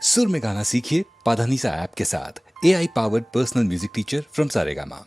सुर में गाना सीखिए पाधानीसा ऐप के साथ A I powered personal music teacher from Saregama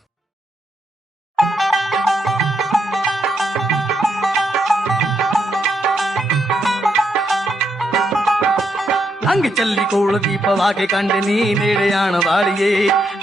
ಲಂಗ ಚಲ್ಲಿ ಕೋಳ ದೀಪವಾಗಿ ಕಂಡೆ ನೀ ನೆಡೆಯಾಣ ವಾಳಿಯೇ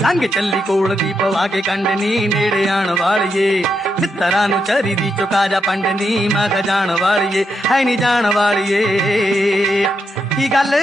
ಲಂಗ ಚಲ್ಲಿ ಕೋಳ ದೀಪವಾಗಿ ಕಂಡೆ ನೀ ನೆಡೆಯಾಣ ವಾಳಿಯೇ ನಿತ್ತರಾನು ಚರಿದಿ ಚುಕಾಜ ಪಂಡೆ ನೀ ಮಗ ಜಾಣ ವಾಳಿಯೇ ಹೈನಿ ಜಾಣ ವಾಳಿಯೇ ಈ ಗಲ್ಲ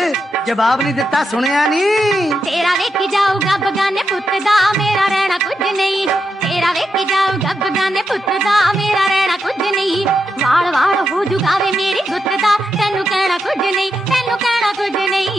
ਜਵਾਬ ਨਹੀਂ ਦਿੱਤਾ ਸੁਣਿਆ ਨਹੀਂ। ਤੇਰਾ ਵੇਖੀ ਜਾਊਗਾ ਬਗਾਨੇ ਪੁੱਤ ਦਾ ਮੇਰਾ ਰਹਿਣਾ ਕੁਝ ਨਹੀਂ। ਤੇਰਾ ਵੇਖੀ ਜਾਊਗਾ ਬਗਾਨੇ ਪੁੱਤ ਦਾ ਮੇਰਾ ਰਹਿਣਾ ਕੁਝ ਨਹੀਂ। ਵਾਲ ਵਾਲ ਹੋ ਜੂਗਾ ਵੇ ਮੇਰੀ ਗੁੱਤ ਦਾ ਤੈਨੂੰ ਕਹਿਣਾ ਕੁਝ ਨਹੀਂ ਤੈਨੂੰ ਕਹਿਣਾ ਕੁਝ ਨਹੀਂ।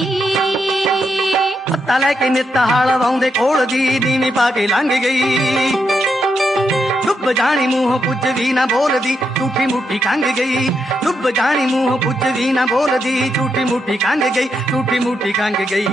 ਪੱਤਾ ਲੈ ਕੇ ਨਿੱਤ ਹਾਲ ਵਾਉਂਦੇ ਕੋਲ ਦੀ ਨੀਵੀਂ ਪਾ ਕੇ ਲੰਘ ਗਈ। ਡੁੱਬ ਜਾਣੀ ਮੂੰਹ ਪੁੱਜ ਵੀ ਨਾ ਬੋਲਦੀ, ਝੂਠੀ ਮੁੱਠੀ ਖੰਗ ਗਈ। ਡੁੱਬ ਜਾਣੀ ਮੂੰਹ ਪੁੱਜ ਵੀ ਨਾ ਬੋਲਦੀ, ਝੂਠੀ ਮੁੱਠੀ ਖੰਗ ਗਈ, ਝੂਠੀ ਮੁੱਠੀ ਖੰਗ ਗਈ।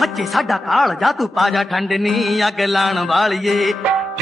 ਬੱਚੇ ਸਾਡਾ ਕਾਲ ਜਾ ਤੂੰ ਪਾ ਜਾ ਠੰਡਨੀ ਅੱਗ ਲਾਣ ਵਾਲੀਏ।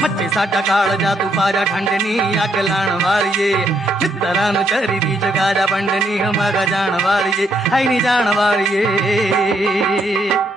ਬੱਚੇ ਸਾਡਾ ਕਾਲ ਜਾ ਤੂੰ ਪਾ ਜਾ ਠੰਡਨੀ ਅੱਗ ਲਾਣ ਵਾਲੀਏ। ਮਿੱਤਰਾਂ ਨੂੰ ਚਰੀ ਦੀ ਜਗਾ ਜਾ ਵੰਡਨੀ ਹਮਾਰਾ ਜਾਣ ਵਾਲੀਏ ਹੈ ਨਹੀਂ ਜਾਣ ਵਾਲੀਏ।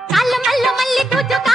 ਕੱਲ ਮੱਲ ਮੱਲੀ ਤੂੰ ਚੁਕਾ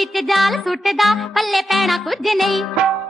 ਵਿੱਚ ਜਾਲ ਸੁੱਟਦਾ, ਪੱਲੇ ਪੈਣਾ ਕੁਝ ਨਹੀਂ।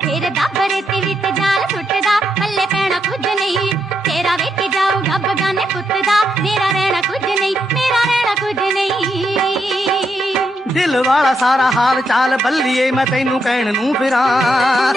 ਫਿਰ ਦੱਬ ਵਿੱਚ ਜਾਲ ਸੁੱਟਦਾ, ਪੱਲੇ ਪੈਣਾ ਕੁਝ ਨਹੀਂ। ਤੇਰਾ ਵੇਖ ਜਾਊਗਾ ਬਗਾਨੇ ਪੁੱਤ ਮੇਰਾ ਰਹਿਣਾ ਕੁਝ ਨਹੀਂ, ਮੇਰਾ ਰਹਿਣਾ ਕੁਝ ਨਹੀਂ। ਦਿਲ ਵਾਲਾ ਸਾਰਾ ਹਾਲ ਚਾਲ ਬੱਲੀਏ, ਮੈਂ ਤੈਨੂੰ ਕਹਿਣ ਨੂੰ ਫਿਰਾਂ।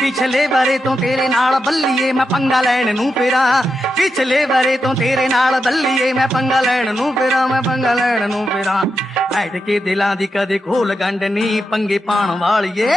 ਪਿਛਲੇ ਬਾਰੇ ਤੋਂ ਤੇਰੇ ਨਾਲ ਬੱਲੀਏ, ਮੈਂ ਪੰਗਾ ਲੈਣ ਨੂੰ ਫਿਰਾਂ। ਪਿਛਲੇ ਬਾਰੇ ਤੋਂ ਤੇਰੇ ਨਾਲ ਬੱਲੀਏ, ਮੈਂ ਪੰਗਾ ਲੈਣ ਨੂੰ ਫਿਰਾਂ, ਮੈਂ ਪੰਗਾ ਲੈਣ ਨੂੰ ਫਿਰਾਂ। ਬੈਠ ਕੇ ਦਿਲਾਂ ਦੀ ਕਦੇ ਖੋਲ ਗੰਢ ਪੰਗੇ ਪਾਣ ਵਾਲੀਏ।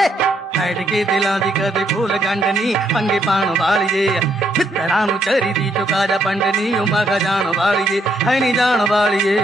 ਬੈਠ ਕੇ ਦਿਲਾਂ ਦੀ ਕਦੇ ਖੋਲ ਗੰਢ ਪੰਗੇ ਪਾਣ ਵਾਲੀਏ। ਮਿੱਤਰਾਂ ਨੂੰ ਚਰੀ ਦੀ ਚੁਕਾ ਜਾ ਪੰਡਨੀ ਉਹ ਮਗਾ ਜਾਣ ਵਾਲੀਏ, ਹੈ ਨਹੀਂ ਜਾਣ ਵਾਲੀਏ।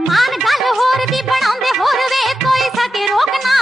ਮਾਨ ਗੱਲ ਹੋਰ ਦੀ ਬਣਾਉਂਦੇ, ਹੋਰ ਵੇ ਕੋਈ ਸਕੇ ਰੋਕਣਾ।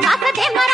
ਦੱਸ ਦੇ ਮਰਾਣਾ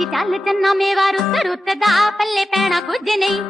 ਵੇਖੀ ਚੱਲ ਚੰਨਾ ਮੇਵਾ ਰੁੱਤ ਰੁੱਤ ਦਾ ਪੱਲੇ ਪੈਣਾ ਕੁਝ ਨਹੀਂ।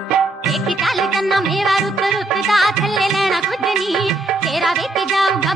ਵੇਖੀ ਚੱਲ ਚੰਨਾ ਮੇਵਾ ਰੁੱਤ ਰੁੱਤ ਦਾ ਥੱਲੇ ਲੈਣਾ ਕੁਝ ਨਹੀਂ। ਤੇਰਾ ਵੇਖੀ ਜਾਊਗਾ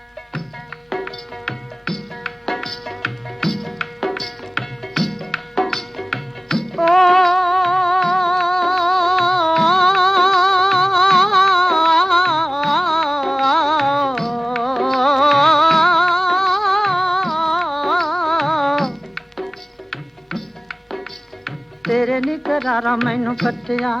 ਤੇਰੇ ਨਿਕਰਾਰਾ ਮੈਨੂੰ ਪੱਟਿਆ।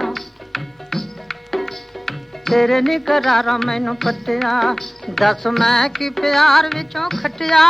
ਤੇਰੇ ਨਿਕਰਾਰਾ ਮੈਨੂੰ ਪੱਟਿਆ। ਦੱਸ ਮੈਂ ਕੀ ਪਿਆਰ ਵਿੱਚੋਂ ਖਟਿਆ।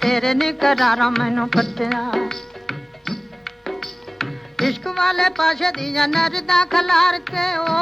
ਤੇਰੇ ਨਿਕਰਾਰਾ ਮੈਨੂੰ ਪੱਟਿਆ। ਇਸ਼ਕ ਵਾਲੇ ਪਾਸ਼ੇ ਦੀਆਂ ਨਰਦਾ ਖਲਾਰ ਕੇ ਓਏ।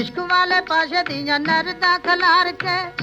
ਇਸ਼ਕ ਵਾਲੇ ਪਾਸ਼ੇ ਦੀਆਂ ਨਰਦਾ ਖਲਾਰ ਕੇ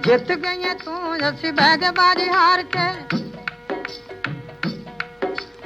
ਜਿੱਤ ਗਈਆਂ ਤੂੰ ਅਸੀਂ ਬਹਿ ਗਏ ਹਾਰ ਕੇ।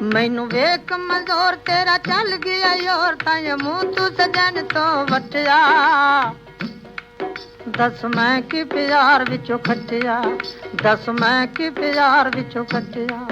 ਮੈਨੂੰ ਵੇਖ ਕਮਜ਼ੋਰ ਤੇਰਾ ਚੱਲ ਗਿਆ ਯੋਰ ਤਾਂ ਮੂੰਹ ਤੂੰ ਸਜਣ ਤੋਂ ਵਟਿਆ। ਦੱਸ ਮੈਂ ਕਿ ਪਿਆਰ ਵਿੱਚੋਂ ਖੱਟਿਆ, ਦੱਸ ਮੈਂ ਕਿ ਪਿਆਰ ਵਿੱਚੋਂ ਖੱਟਿਆ।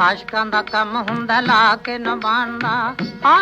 ਆਸ਼ਕਾਂ ਦਾ ਕੰਮ ਹੁੰਦਾ ਲਾ ਕੇ ਨਿਭਾਉਣਾ ਆ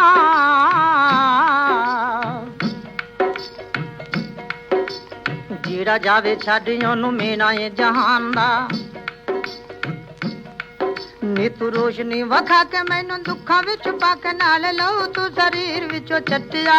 ਜਿਹੜਾ ਜਾਵੇ ਛੱਡ ਉਹਨੂੰ ਮੇਨਾ ਏ ਜਹਾਨ ਦਾ। ਨੀ ਤੂੰ ਰੋਸ਼ਨੀ ਵਖਾ ਕੇ ਮੈਨੂੰ ਦੁੱਖਾਂ ਵਿੱਚ ਪੱਕ ਨਾਲ ਲਓ ਤੂੰ ਸਰੀਰ ਵਿੱਚੋਂ ਚੱਟਿਆ।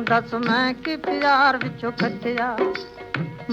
ਦੱਸ ਮੈਂ ਕੀ ਪਿਆਰ ਵਿੱਚੋਂ ਖੱਟਿਆ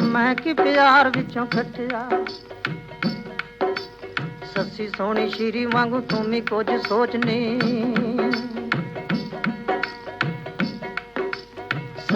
ਮੈਂ ਕੀ ਪਿਆਰ ਵਿੱਚੋਂ ਖੱਟਿਆ ਸੱਸੀ ਸੋਹਣੀ ਸ਼ੀਰੀ ਵਾਂਗੂ ਤੂੰ ਵੀ ਕੁਝ ਸੋਚਨੀ।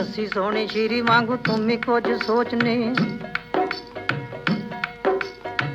ਸੱਸੀ ਸੋਹਣੀ ਸ਼ੀਰੀ ਵਾਂਗੂ ਤੂੰ ਵੀ ਕੁਝ ਸੋਚਨੀ।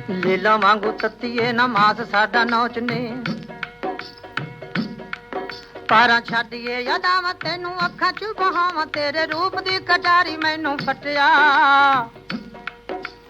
ਲੀਲਾ ਵਾਂਗੂ ਤੱਤੀਏ ਨਾ ਮਾਸ ਸਾਡਾ ਨੋਚਨੇ। ਪਾਰਾਂ ਛੱਡੀਏ ਯਾਦਾਂ ਤੈਨੂੰ ਅੱਖਾਂ ਚ ਬਹਾਵਾਂ, ਤੇਰੇ ਰੂਪ ਦੀ ਕਟਾਰੀ ਮੈਨੂੰ ਫਟਿਆ।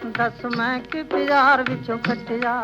ਦੱਸ ਮੈਂ ਕਿ ਪਿਆਰ ਵਿੱਚੋਂ ਕੱਟਿਆ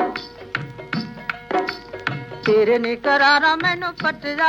ਤੇਰੇ ਨੇ ਕਰਾਰਾ ਮੈਨੂੰ ਪਟਿਆ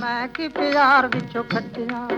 ਮੈਂ ਕਿ ਪਿਆਰ ਵਿੱਚੋਂ ਕੱਟਿਆ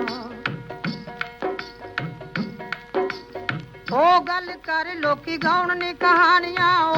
ਉਹ ਗੱਲ ਕਰ, ਲੋਕੀ ਗਾਉਣ ਨੇ ਕਹਾਣੀਆਂ, ਓ।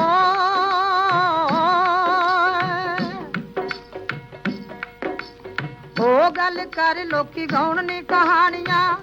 ਉਹ ਗੱਲ ਕਰ, ਲੋਕੀ ਗਾਉਣ ਨੇ ਕਹਾਣੀਆਂ।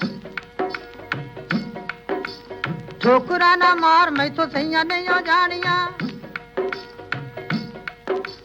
ਠੋਕਰਾਂ ਨਾ ਮਾਰ, ਮੈਥੋਂ ਸਈਆਂ ਨਹੀਂ ਹੋ ਜਾਣੀਆਂ।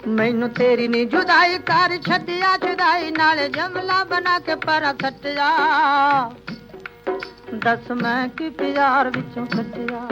ਮੈਨੂੰ ਤੇਰੀ ਨੀ ਜੁਦਾਈ ਕਰ, ਛੱਡਿਆ ਜੁਦਾਈ ਨਾਲ, ਜਮਲਾ ਬਣਾ ਕੇ ਪਰ ਸੱਟਿਆ ਦੱਸ ਮੈਂ ਕਿ ਪਿਆਰ ਵਿੱਚੋਂ ਕੱਟਿਆ।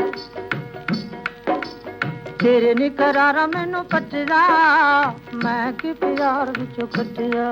ਤੇਰੇ ਨੀ ਕਰਾਰਾ ਮੈਨੂੰ ਪਟਿਆ ਮੈਂ ਕਿ ਪਿਆਰ ਵਿੱਚੋਂ ਕੱਟਿਆ।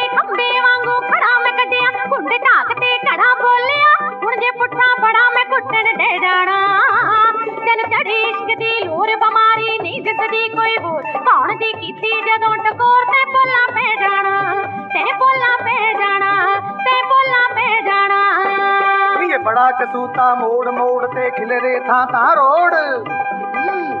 ਕਸੂਤਾ ਮੋੜ ਮੋੜ ਤੇ ਖਿਲਰੇ ਥਾਂ ਥਾਂ ਰੋੜ। ਹਮ।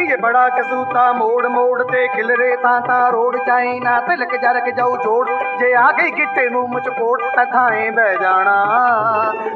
ਇਹ ਬੜਾ ਕਸੂਤਾ ਮੋੜ ਮੋੜ ਤੇ ਖਿਲਰੇ ਥਾਂ ਥਾਂ ਰੋੜ। ਜਾਈ ਨਾ ਤਿਲਕ ਜਰਕ ਜਾਊ ਜੋੜ ਜੇ ਆ ਗਈ ਗਿੱਟੇ ਨੂੰ ਮੁਚਕੋੜ ਤਾਂ ਥਾਂ ਬਹਿ ਜਾਣਾ।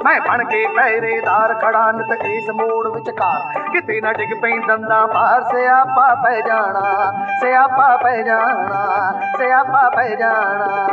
ਮੈਂ ਬਣ ਕੇ ਪਹਿਰੇਦਾਰ ਖੜਾ, ਨਿਤ ਇਸ ਮੋੜ ਵਿਚਕਾਰ। ਕਿਤੇ ਨਾ ਡਿੱਗ ਪਈ ਦੰਦਾਂ ਪਾਰ ਸਿਆਪਾ ਪੈ ਜਾਣਾ, ਸਿਆਪਾ ਪੈ ਜਾਣਾ, ਸਿਆਪਾ ਪੈ ਜਾਣਾ।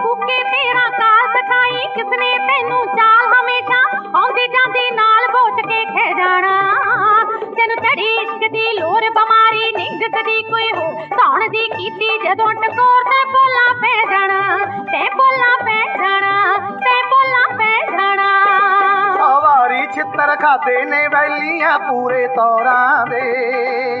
ਛਿੱਤਰ ਖਾਦੇ ਨੇ ਵੈਲੀਆਂ ਪੂਰੇ ਤੌਰਾਂ ਦੇ।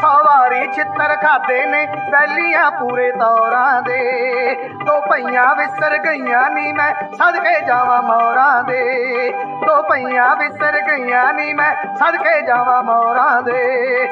ਸਵਾਰੀ ਚਿੱਤਰ ਖਾਦੇ ਨੇ ਵੈਲੀਆਂ ਪੂਰੇ ਤੌਰਾਂ ਦੇ। ਦੋ ਪਈਆਂ ਵਿਸਰ ਗਈਆਂ ਨੀ ਮੈਂ ਸਦਕੇ ਜਾਵਾਂ ਮੋਰਾਂ ਦੇ। ਦੋ ਪਈਆਂ ਵਿਸਰ ਗਈਆਂ ਨੀ ਮੈਂ ਸਦਕੇ ਜਾਵਾਂ ਮੋਰਾਂ ਦੇ।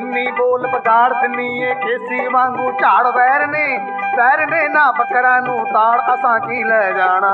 ਤੂੰ ਬੋਲ ਬਗਾੜ ਦਿੰਨੀ ਏ, ਖੇਸੀ ਵਾਂਗੂ ਝਾੜ ਵੈਰ ਨੇ। ਵੈਰ ਨੇ ਨਾ ਬੱਕਰਾਂ ਨੂੰ ਤਾੜ, ਅਸਾਂ ਕੀ ਲੈ ਜਾਣਾ?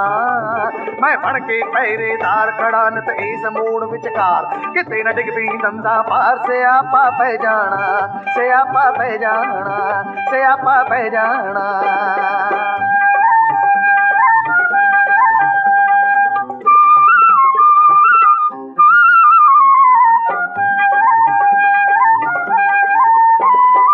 ਮੈਂ ਬਣ ਕੇ ਪਹਿਰੇਦਾਰ ਖੜਾ ਨਿਤ ਇਸ ਮੋੜ ਵਿਚਕਾਰ। ਕਿਤੇ ਨਾ ਡਿੱਗ ਪਈ ਦੰਦਾ ਪਾਰ, ਸਿਆਪਾ ਪੈ ਜਾਣਾ, ਸਿਆਪਾ ਪੈ ਜਾਣਾ, ਸਿਆਪਾ ਪੈ ਜਾਣਾ।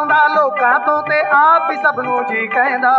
ਜੀ ਲੋਕਾਂ ਤੋਂ ਤੇ ਆਪ ਹੀ ਸਭ ਨੂੰ ਜੀ ਕਹਿੰਦਾ।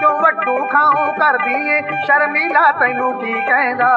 ਕਿਉਂ ਵੱਟੂ ਵੱਡੂ ਖਾਉ ਕਰਦੀ ਏ, ਸ਼ਰਮੀਲਾ ਤੈਨੂੰ ਕੀ ਕਹਿੰਦਾ।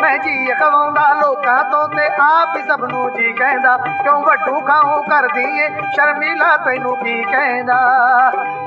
ਮੈਂ ਜੀ ਖਵਾਉਂਦਾ ਲੋਕਾਂ ਤੋਂ ਤੇ ਆਪ ਹੀ ਸਭ ਨੂੰ ਜੀ ਕਹਿੰਦਾ। ਕਿਉਂ ਵੱਡੂ ਖਾਉ ਕਰਦੀ ਏ, ਸ਼ਰਮੀਲਾ ਤੈਨੂੰ ਕੀ ਕਹਿੰਦਾ।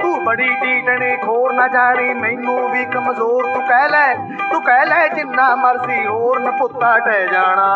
ਤੂੰ ਬੜੀ ਟੀਟਣੀ ਖੋਰ ਨਾ ਜਾਣੀ, ਮੈਨੂੰ ਵੀ ਕਮਜ਼ੋਰ ਤੂੰ ਕਹਿ ਲੈ, ਤੂੰ ਕਹਿ ਲੈ ਜਿੰਨਾ ਮਰਜ਼ੀ ਹੋਰ ਨਪੁੱਤਾ ਟਹਿ ਜਾਣਾ।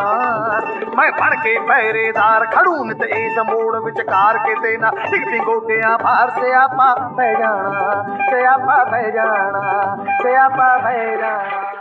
ਮੈਂ ਬਣ ਕੇ ਪਹਿਰੇਦਾਰ ਖੜੂ ਨਿਤ ਇਸ ਮੋੜ ਵਿਚਕਾਰ ਕਿਤੇ ਨਾ ਡਿੱਗਦੀ ਗੋਡਿਆਂ ਭਾਰ ਸਿਆਪਾ ਪੈ ਜਾਣਾ, ਸਿਆਪਾ ਪੈ ਜਾਣਾ, ਸਿਆਪਾ ਪੈ ਜਾਣਾ।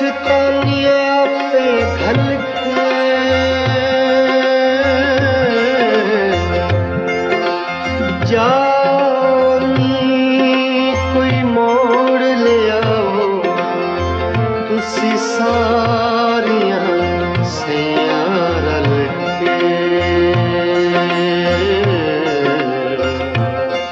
ਤੇ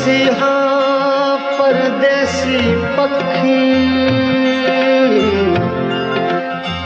ਅਸੀਂ ਹਾਂ ਪਰਦੇਸੀ ਪੱਖੀ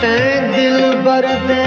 ਤੈ ਦਿਲ ਬਰਦੇ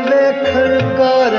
ਵੇਖਣ ਕਰ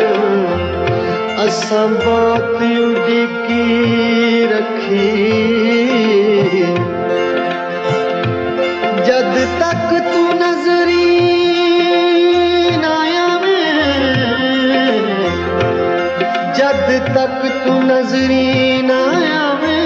ਅਸਾਂ ਬਾਤ ਉਡੀਕੀ ਰੱਖੀ तक तू नजरी ना आवे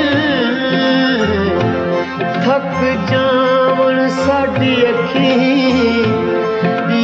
थक जावण साडी अखी।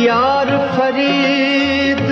यार फरीद,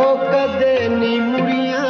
ओ कदे नी मुड़िया।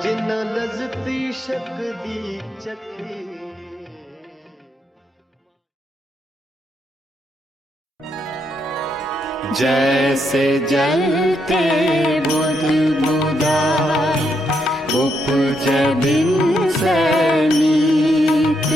जिन्ना लजती शकदी चखी। जैसे जलते बुदबू बिन सैनिक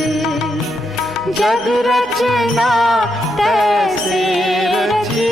जग रचना तैसे रची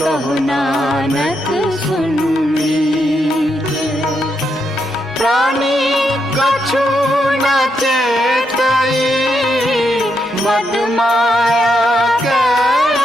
कहो नानक सुनीत प्राणी कछु न चेतई मद माया के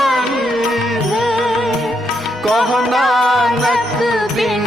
अंध कहो नानक बिन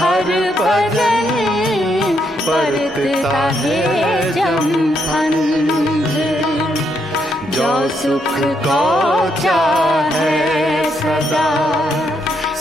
हर भजन बरतता है जम फंद जो सुख को चाहे सदा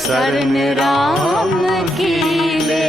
शरण राम की ले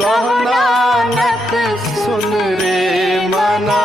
कहो नानक सुन रे मना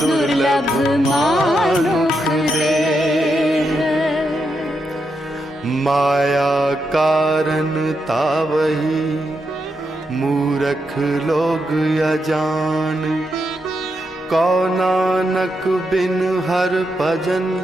दुर्लभ मानुख रे ਮਾਇਆ ਕਾਰਨ ਤਾਵਹੀ ਮੂਰਖ ਲੋਗ ਅਜਾਨ। ਕੋ ਨਾਨਕ ਬਿਨ ਹਰ ਭਜਨ,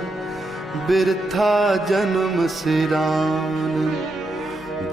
ਬਿਰਥਾ ਜਨਮ ਸਿਰਾਨ।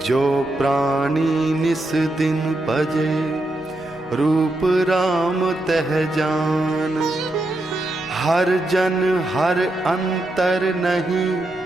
ਜੋ ਪ੍ਰਾਣੀ ਨਿਸ ਦਿਨ ਭਜੇ, ਰੂਪ RAM ਤਹਿ ਜਾਨ। ਹਰ ਜਨ ਹਰ ਅੰਤਰ ਨਹੀਂ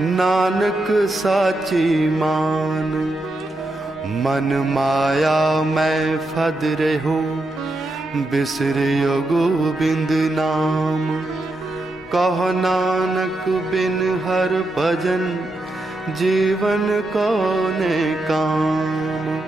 ਨਾਨਕ ਸਾਚੀ ਮਾਨ ਮਨ ਮਾਇਆ ਮੈਂ ਫਦ ਰਹੋ ਬਿਸਰਿਓ ਗੋਬਿੰਦ ਨਾਮ। ਕਹ ਨਾਨਕ ਬਿਨ ਹਰ ਭਜਨ ਜੀਵਨ ਕੋਨੇ ਕਾਮ।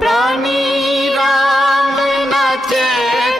ਪ੍ਰਾਨੀ ਰਾਮ ਨਾਚੇ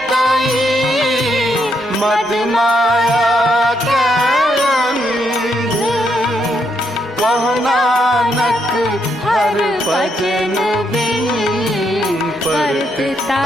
ਤਾਈ ਮਦ ਮਾਇਆ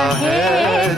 ਚਾਹੇ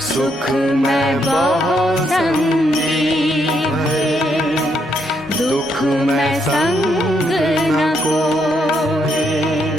ਸੁਖ ਮੈਂ ਬਹੁ ਸੰਗੀ ਮੈਂ ਸੰਗ ਨ ਕੋਏ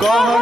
ਕਹੋ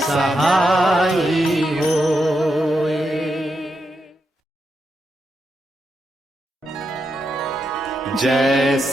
ਸਹਾਈ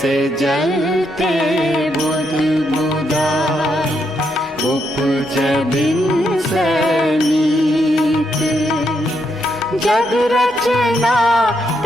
जैसे जलते बुध बुदा उपज बिन सनीत जग रचना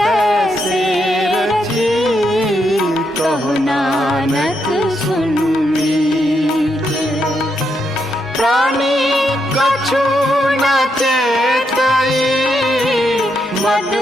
तैसे रची कहो नानक सुनीत प्राणी कछु न चेतई मद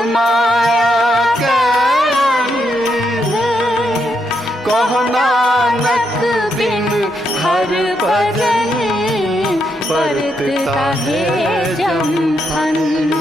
परतता है जम फंद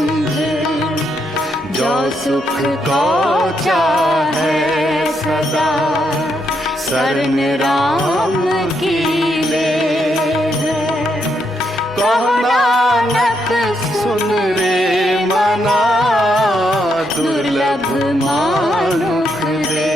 जो सुख को चाहे सदा शरण राम की ले कहो नानक सुन रे मना दुर्लभ मानुख रे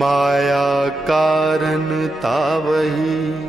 माया कारण तावही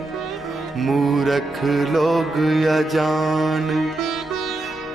मूरख लोग अजान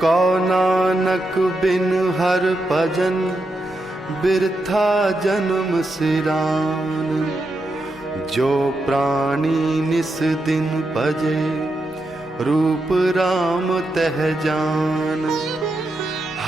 कौ नानक बिन हर भजन बिरथा जन्म सिरान जो प्राणी निस दिन भजे रूप राम तह जान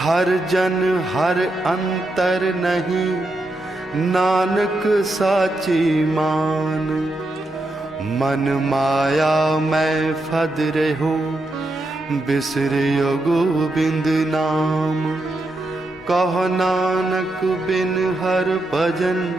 हर जन हर अंतर नहीं नानक साची मान ਮਨ ਮਾਇਆ ਮੈਂ ਫਦ ਰਹੂ ਬਿਸਰਿਓ ਗੋਬਿੰਦ ਨਾਮ। ਕਹ ਨਾਨਕ ਬਿਨ ਹਰ ਭਜਨ,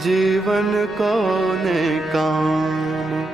ਜੀਵਨ ਕੋ ਨੇ ਕਾਮ।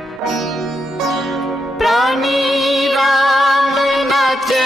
ਪ੍ਰਾਨੀ ਰਾਮ ਨਾਚੇ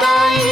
ਤਾਈ,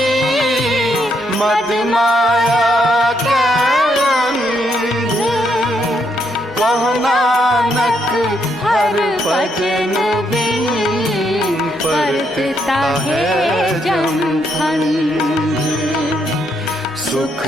ਮਦ ਮਾਇਆ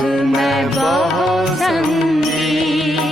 सुख में बहुत संगीत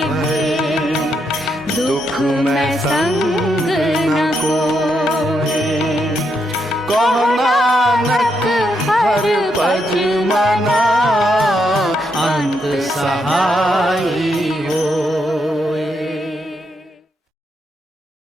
दुख में संग